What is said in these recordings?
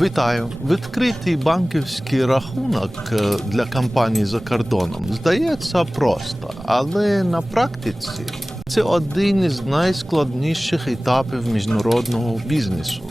Вітаю! Відкритий банківський рахунок е, для компаній за кордоном здається просто, але на практиці це один із найскладніших етапів міжнародного бізнесу.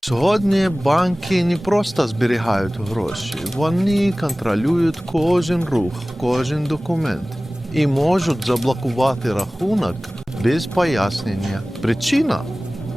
Сьогодні банки не просто зберігають гроші, вони контролюють кожен рух, кожен документ і можуть заблокувати рахунок без пояснення. Причина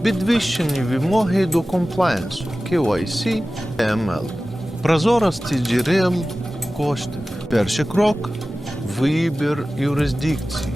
підвищені вимоги до комплаєнсу KYC ML, прозорості джерел коштів. Перший крок вибір юрисдикції.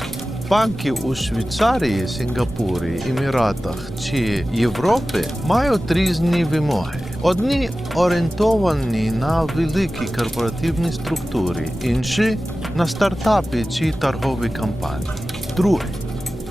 Банки у Швейцарії, Сінгапурі, Еміратах чи Європі мають різні вимоги. Одні орієнтовані на великі корпоративні структури, інші на стартапи чи торгові компанії. Друге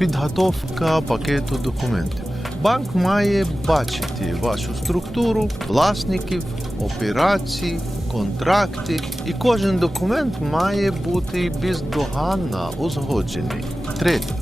підготовка пакету документів. Банк має бачити вашу структуру, власників, операції, контракти, і кожен документ має бути бездоганно узгоджений. Третє.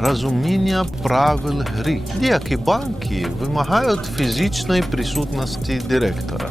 Розуміння правил гри. Деякі банки вимагають фізичної присутності директора.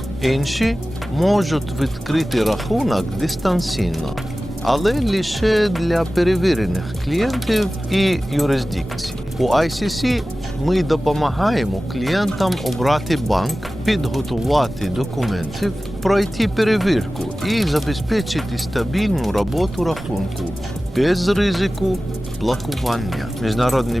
Інші можуть відкрити рахунок дистанційно, але лише для перевірених клієнтів і юрисдикцій. У ICC ми допомагаємо клієнтам обрати банк, підготувати документів, пройти перевірку і забезпечити стабільну роботу рахунку без ризику блокування. Міжнародний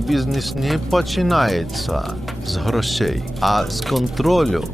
бізнес не починається з грошей, а з контролю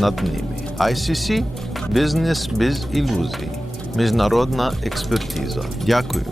над ними. ICC – бізнес без ілюзій. Міжнародна експертиза. Дякую.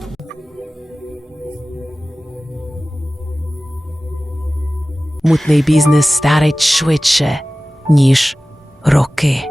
Мутний бізнес старить швидше, ніж роки.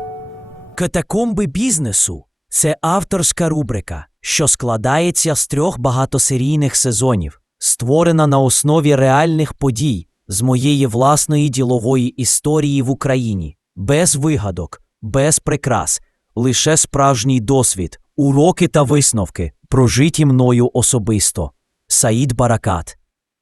Катакомби бізнесу це авторська рубрика, що складається з трьох багатосерійних сезонів, створена на основі реальних подій з моєї власної ділової історії в Україні, без вигадок, без прикрас, лише справжній досвід, уроки та висновки, прожиті мною особисто. Саїд Баракат.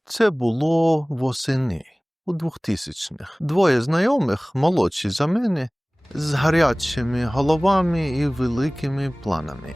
Це було восени у 2000-х. Двоє знайомих, молодші за мене, з гарячими головами і великими планами.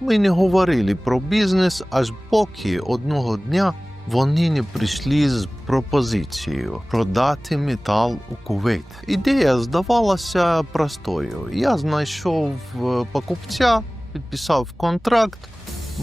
Ми не говорили про бізнес, аж поки одного дня вони не прийшли з пропозицією продати метал у Кувейт. Ідея здавалася простою. Я знайшов е, покупця, підписав контракт,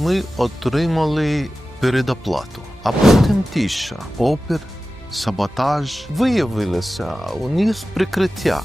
ми отримали передоплату. А потім тиша, опір, саботаж. Виявилося у них прикриття.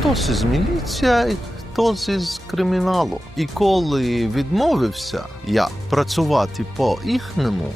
Хтось із міліції, хтось із криміналу. І коли відмовився я працювати по їхньому,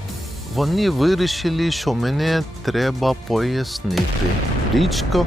вони вирішили, що мене треба пояснити. Річка,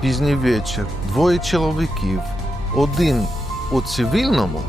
пізній вечір, двоє чоловіків, один у цивільному,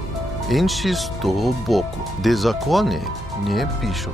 інший з того боку, де закони не пишуть.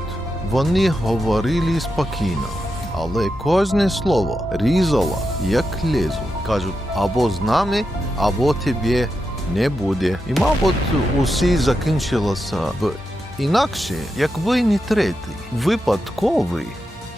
Вони говорили спокійно, але кожне слово різало, як лезо. Кажуть, або з нами, або тебе не буде. І, мабуть, усе закінчилося в інакше, якби не третій, випадковий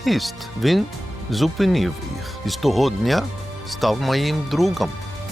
гість. Він зупинив їх. І з того дня став моїм другом,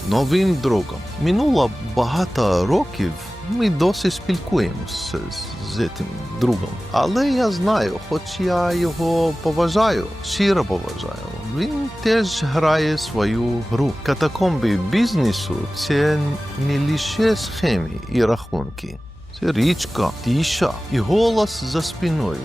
новим другом. Минуло багато років. Ми досі спілкуємося з, з цим другом. Але я знаю, хоч я його поважаю, щиро поважаю, він теж грає свою гру. Катакомби бізнесу це не лише схеми і рахунки. Це річка, тиша і голос за спиною,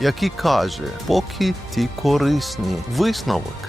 який каже, поки ти корисний висновок,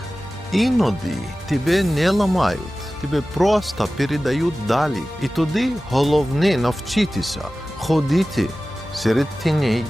іноді тебе не ламають. Тебе просто передають далі. І тоді головне навчитися ходити серед тіней